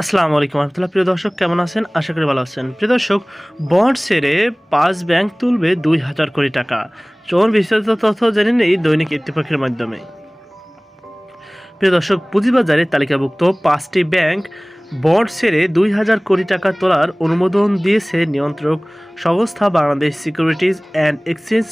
আসসালামু আলাইকুম রহমতুল্লাহ। প্রিয় দর্শক, কেমন আছেন? আশা করি ভালো আছেন। প্রিয় দর্শক, বন্ড সেরে পাঁচ ব্যাংক তুলবে দুই হাজার কোটি টাকা। চলুন বিস্তারিত তথ্য জেনে নেই দৈনিক ইত্তেফাকের মাধ্যমে। প্রিয় দর্শক, পুঁজিবাজারে তালিকাভুক্ত পাঁচটি ব্যাংক বন্ড সেরে দুই হাজার কোটি টাকা তোলার অনুমোদন দিয়েছে নিয়ন্ত্রক সংস্থা Bangladesh securities and exchange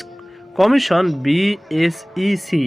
commission, BSEC.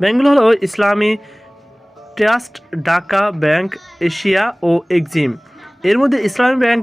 ব্যাংকগুলো হলো Islami trust, Dhaka bank, Asia ও এক্সিম। এর মধ্যে ইসলামী ব্যাংক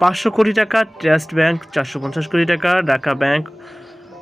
পাঁচশো কোটি টাকা, ট্রাস্ট ব্যাংক চারশো পঞ্চাশ কোটি টাকা, ঢাকা ব্যাংক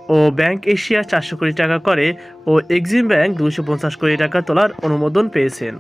ও ব্যাংক এশিয়া চারশো কোটি টাকা করে ও এক্সিম ব্যাংক দুশো পঞ্চাশ কোটি টাকা তোলার অনুমোদন পেয়েছেন।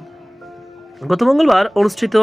গত মঙ্গলবার অনুষ্ঠিত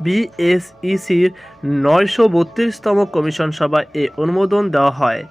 বিএসইসির নয়শো বত্রিশতম কমিশন সভায় এ অনুমোদন দেওয়া হয়।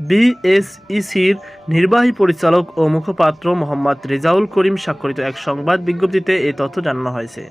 বিএসইসির নির্বাহী পরিচালক ও মুখপাত্র মোহাম্মদ রেজাউল করিম স্বাক্ষরিত এক সংবাদ বিজ্ঞপ্তিতে এই তথ্য জানানো হয়েছে।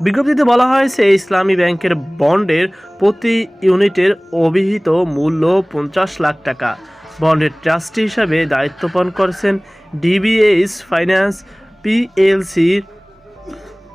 বিজ্ঞপ্তিতে বলা হয়েছে ইসলামী ব্যাংকের বন্ডের প্রতি ইউনিটের অভিহিত মূল্য পঞ্চাশ লাখ টাকা। বন্ডের ট্রাস্টি হিসাবে দায়িত্ব পালন করছেন ডিবিএস ফাইন্যান্স পিএলসি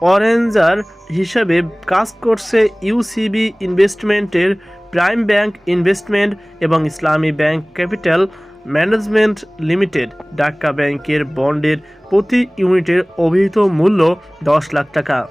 অরেঞ্জার হিসাবে কাজ করছে ইউসিবি ইনভেস্টমেন্টের প্রাইম ব্যাংক ইনভেস্টমেন্ট এবং Islami bank capital management limited. Dhaka ব্যাংকের বন্ডের প্রতি ইউনিটের অভিহিত মূল্য দশ লাখ টাকা।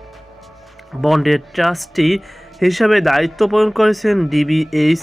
বন্ডের ট্রাস্টি হিসাবে দায়িত্ব পালন করেছেন ডিবিএইচ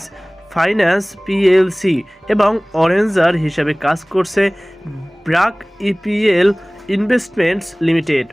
ফাইন্যান্স পিএলসি এবং অরেঞ্জার হিসাবে কাজ করছে BRAC EPL investments limited.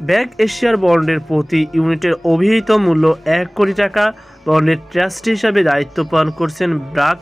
Bank এশিয়ার বন্ডের প্রতি ইউনিটের অভিহিত মূল্য এক কোটি টাকা বন্ডের ট্রাস্টি হিসাবে দায়িত্ব পালন করছেন ব্রাক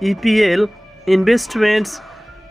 ইপিএল ইনভেস্টমেন্টস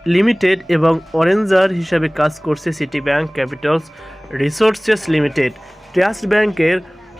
লিমিটেড এবং অরেঞ্জার হিসাবে কাজ করছে city bank capitals resources limited. Trust ব্যাংকের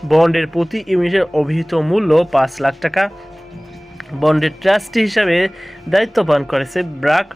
বন্ডের প্রতি ইউনিটের অভিহিত মূল্য পাঁচ লাখ টাকা। বন্ডের ট্রাস্টি হিসাবে দায়িত্ব পালন করেছে ব্রাক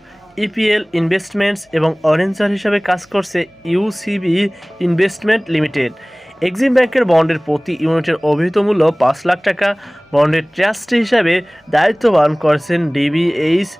ইপিএল ইনভেস্টমেন্টস এবং অরেঞ্জার হিসাবে কাজ করছে ইউসিবি ইনভেস্টমেন্ট লিমিটেড এক্সিম ব্যাংকের বন্ডের প্রতি ইউনিটের অভিহিত মূল্য পাঁচ লাখ টাকা। বন্ডের ট্রাস্টি হিসাবে দায়িত্ব পালন করছেন ডিবিএইচ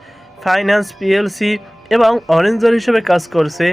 ফাইন্যান্স পিএলসি এবং অরেঞ্জার হিসাবে কাজ করছে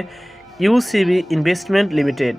ইউসিবি ইনভেস্টমেন্ট লিমিটেড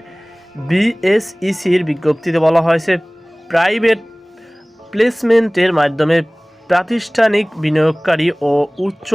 বিএসইসির বিজ্ঞপ্তিতে বলা হয়েছে প্রাইভেট প্লেসমেন্টের মাধ্যমে প্রাতিষ্ঠানিক বিনিয়োগকারী ও উচ্চ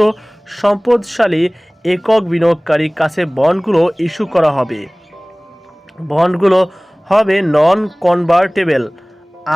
সম্পদশালী একক বিনিয়োগকারীর কাছে বন্ডগুলো ইস্যু করা হবে। বন্ডগুলো হবে non convertible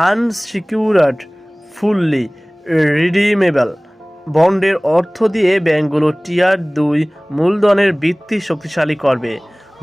unsecured fully redeemable বন্ডের অর্থ দিয়ে ব্যাংকগুলো টিয়ার দুই মূলধনের ভিত্তি শক্তিশালী করবে।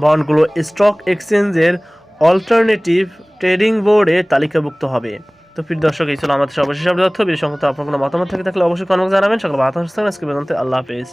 বন্ডগুলো স্টক এক্সচেঞ্জের অল্টারনেটিভ ট্রেডিং বোর্ডে তালিকাভুক্ত হবে। তো প্রিয় দর্শক, এই ছিল আমাদের সর্বশেষ আপডেট তথ্য। বিশেষ সংক্রান্ত আপনার কোনো মতামত থেকে থাকলে অবশ্যই কমেন্ট জানাবেন। সকল বাতাস আজকে বেদান্তে আল্লাহ হাফেজ।